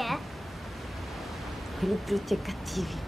è? Quelli brutti e cattivi.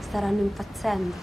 Staranno impazzendo.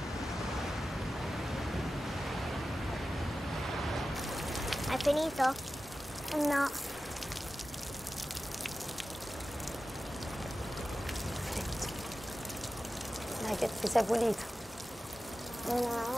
Hai finito? No. Dai che ti sei pulito. No,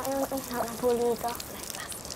non sono pulito. Dai, basta.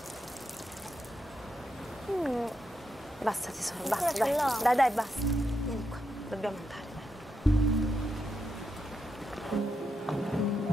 Mm. Basta tesoro, basta, dai. Dai, dai, basta. Dobbiamo andare.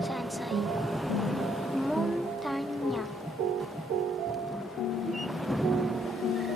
Senza io. Montagna.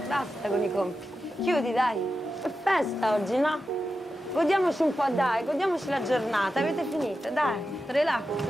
Basta con i compiti. Chiudi, dai. È festa oggi, no? Godiamoci un po', dai, godiamoci la giornata. Avete finito, dai. Relax oggi.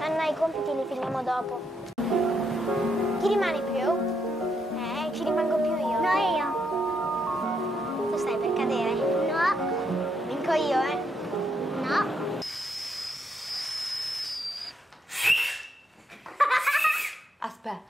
Anna, i compiti li finiamo dopo. Chi rimane più? Vinco io, eh? No. Aspetta.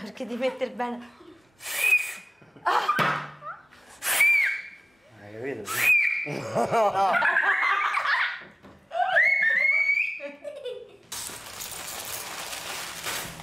Perché ti mettere bene. Hai capito?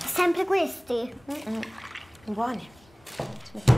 Sempre questi? Buoni.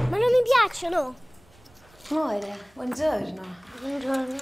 Ma non mi piacciono. Amore, buongiorno. Buongiorno.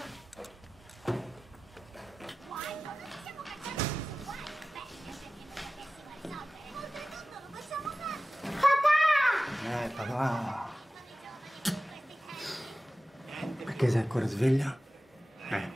Eh, papà. Perché sei ancora sveglia? Eh.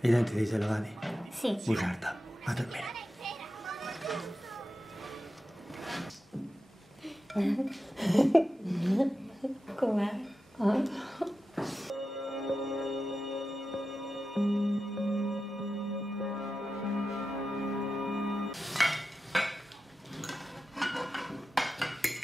I denti ti sei lavati? Sì. Bugiarda, va a dormire. Com'è?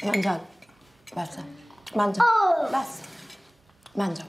Mangia. Basta. Mangia. Oh! Basta. Mangia.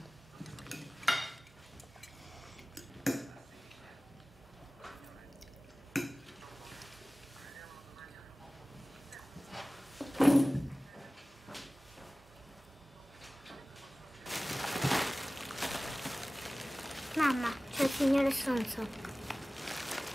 Mamma, c'è il signore Sonso.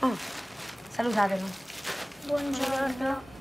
Oh, salutatelo. Buongiorno.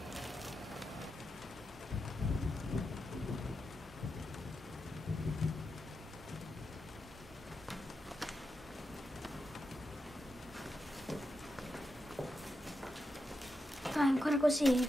Fai ancora così?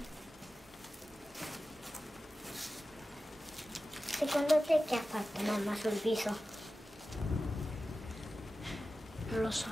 Secondo te che ha fatto mamma sul viso? Non lo so.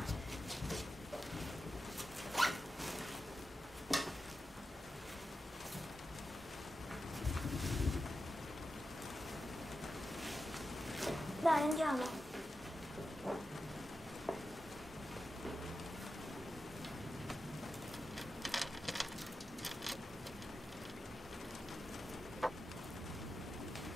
Dai, andiamo.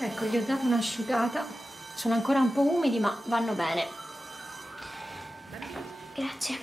Ecco, gli ho dato un'asciugata. Sono ancora un po' umidi, ma vanno bene. Grazie.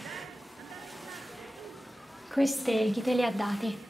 Queste chi te le ha dati?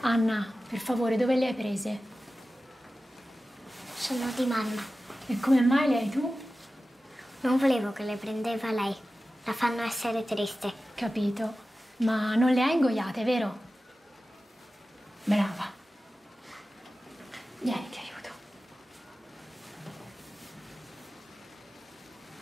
Anna, per favore, dove le hai prese? Sono di mamma. E come mai le hai tu? Non volevo che le prendeva lei. La fanno essere triste. Capito. Ma non le hai ingoiate, vero? Brava. Vieni, ti aiuto.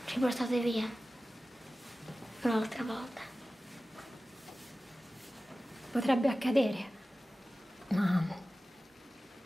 Ci portate via. Un'altra volta. Potrebbe accadere, ma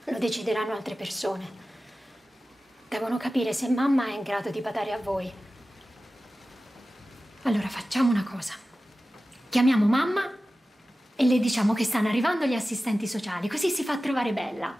lo decideranno altre persone. Devono capire se mamma è in grado di badare a voi. Allora facciamo una cosa. Chiamiamo mamma e le diciamo che stanno arrivando gli assistenti sociali, così si fa trovare bella.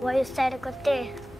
Voglio stare con te.